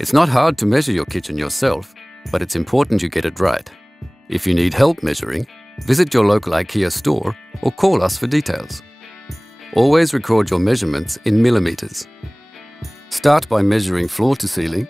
It's not hard to measure your kitchen yourself, but it's important you get it right. If you need help measuring, visit your local IKEA store or call us for details. Always record your measurements in millimetres. Start by measuring floor to ceiling,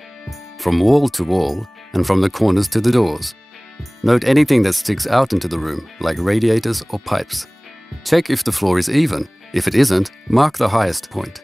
from wall to wall, and from the corners to the doors. Note anything that sticks out into the room, like radiators or pipes. Check if the floor is even. If it isn't, mark the highest point.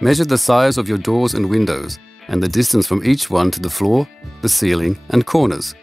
Measure the size of your doors and windows and the distance from each one to the floor, the ceiling and corners.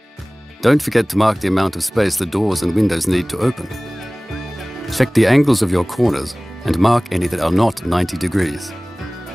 Don't forget to mark the amount of space the doors and windows need to open. Check the angles of your corners and mark any that are not 90 degrees.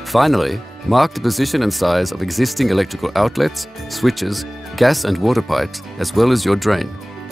Finally, mark the position and size of existing electrical outlets, switches, gas and water pipes, as well as your drain.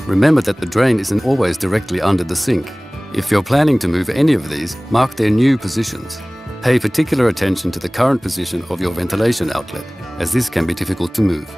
Remember that the drain isn't always directly under the sink. If you're planning to move any of these, mark their new positions. Pay particular attention to the current position of your ventilation outlet, as this can be difficult to move.